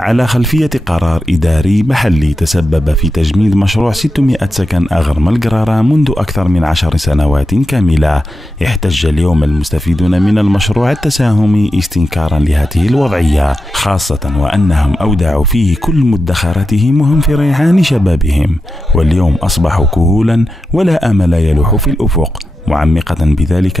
على خلفية قرار إداري محلي تسبب في تجميد مشروع 600 سكن أغرم القرارة منذ أكثر من عشر سنوات كاملة. احتج اليوم المستفيدون من المشروع التساهمي استنكارا لهذه الوضعية خاصة وأنهم أودعوا فيه كل مدخراتهم وهم في ريعان شبابهم. واليوم أصبحوا كهولا ولا أمل يلوح في الأفق معمقة بذلك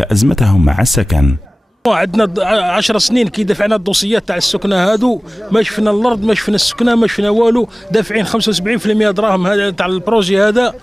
أزمتهم مع السكن. عندنا عشر سنين كي دفعنا الدوسيات تاع السكنة هادو ما شفنا الأرض ما شفنا السكنة ما شفنا والو دافعين 75% دراهم هذا تاع البروجي هذا.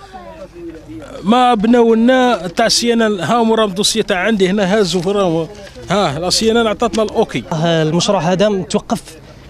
ما بناو لنا تاع السيانه ها مرام الدوسية تاع عندي هنا هازوا في ها السيانه عطاتنا الأوكي. المشروع هذا متوقف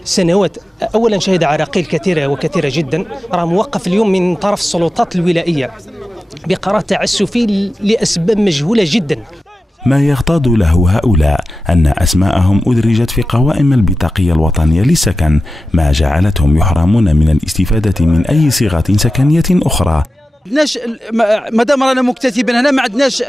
سنوات. اولا شهد عراقيل كثيرة وكثيرة جدا. راه موقف اليوم من طرف السلطات الولائية بقرار تعسفي لأسباب مجهولة جدا. ما يغتاظ له هؤلاء أن أسماءهم أدرجت في قوائم البطاقية الوطنية للسكن ما جعلتهم يحرمون من الاستفادة من أي صيغة سكنية أخرى. عندناش ما دام رانا مكتتبين هنا ما عندناش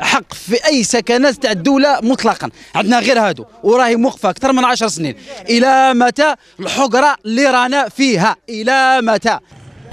حق في أي سكنات تاع الدولة مطلقا. عندنا غير هادو وراهي موقفه أكثر من عشر سنين. إلى متى الحقره اللي رانا فيها؟ إلى متى؟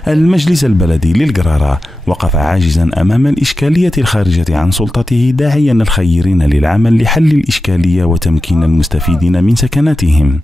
المجلس البلدي للقرارة وقف عاجزا أمام الإشكالية الخارجة عن سلطته داعيا الخيرين للعمل لحل الإشكالية وتمكين المستفيدين من سكناتهم.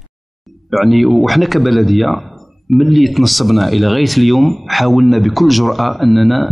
يعني وإحنا كبلدية ملي تنصبنا إلى غاية اليوم حاولنا بكل جرأة أننا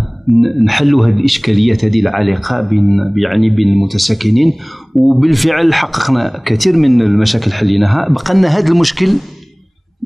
نحلوا هذه الاشكاليات هذه العالقه بين يعني بين المتساكنين وبالفعل حققنا كثير من المشاكل حليناها. بقى لنا هذا المشكل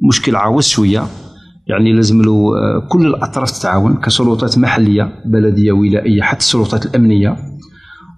مشكل عاوز شوية. يعني لازم له آه، كل الأطراف تتعاون كسلطات محلية بلدية ولائية حتى السلطات الأمنية.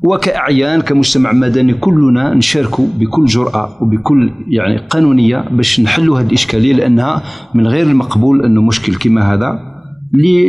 وكأعيان كمجتمع مدني كلنا نشاركوا بكل جرأة وبكل يعني قانونية باش نحلوا هذه الإشكالية لأنها من غير المقبول أنه مشكل كما هذا.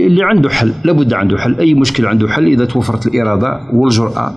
اللي عنده حل لابد عنده حل. أي مشكل عنده حل إذا توفرت الإرادة والجرأة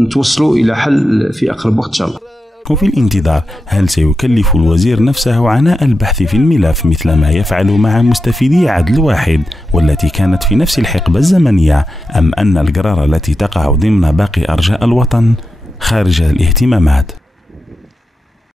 نتوصلوا إلى حل في أقرب وقت إن شاء الله. وفي الانتظار هل سيكلف الوزير نفسه عناء البحث في الملف مثل ما يفعل مع مستفيدي عدل واحد والتي كانت في نفس الحقبة الزمنية؟ أم أن القرار التي تقع ضمن باقي أرجاء الوطن خارج الاهتمامات؟